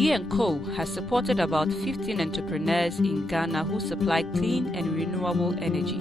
E&Co has supported about 15 entrepreneurs in Ghana who supply clean and renewable energy.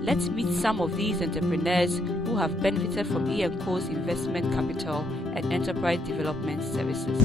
Let's meet some of these entrepreneurs who have benefited from E&Co's investment capital and enterprise development services.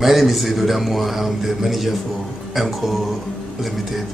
My name is Edo Damua. I'm the manager for EMCO Limited.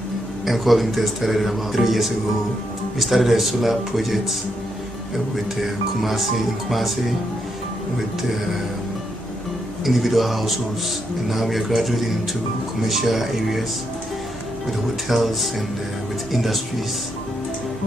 EMCO Limited started about three years ago. We started a solar project with uh, Kumasi, in Kumasi, with uh, individual households, and now we are graduating into commercial areas with hotels and uh, with industries.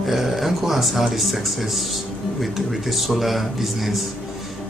Uh, has had its success with, with the solar business,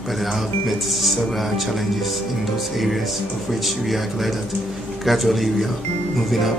but I have met several challenges in those areas, of which we are glad that gradually we are moving up.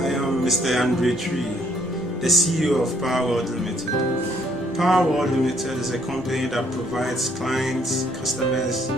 I am Mr. Andre Tree, the CEO of Power World Limited. Power World Limited is a company that provides clients, customers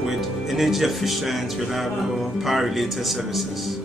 with energy efficient, reliable, power related services.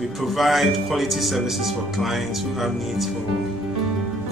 We provide quality services for clients who have needs for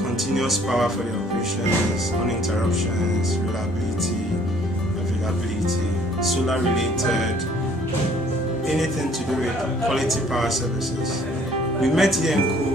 continuous power for their operations, uninterruptions, reliability, availability, solar related, anything to do with quality power services. We met E&Co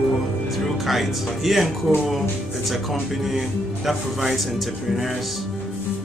through Kite. E&Co is a company that provides entrepreneurs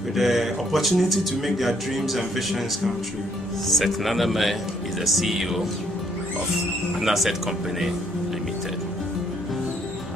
with the opportunity to make their dreams and visions come true. Seth Naname is the CEO of Anasset company limited.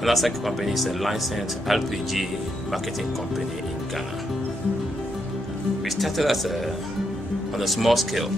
Anasset company is a licensed LPG marketing company in Ghana. We started as a on a small scale,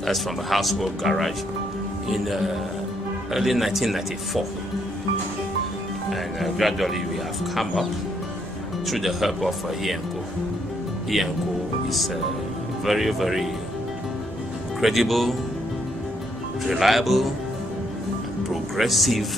that's from a household garage in uh, early 1994. And uh, gradually we have come up through the help of uh, E&Co. E&Co is a very, very credible, reliable, progressive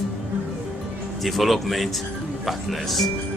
development partners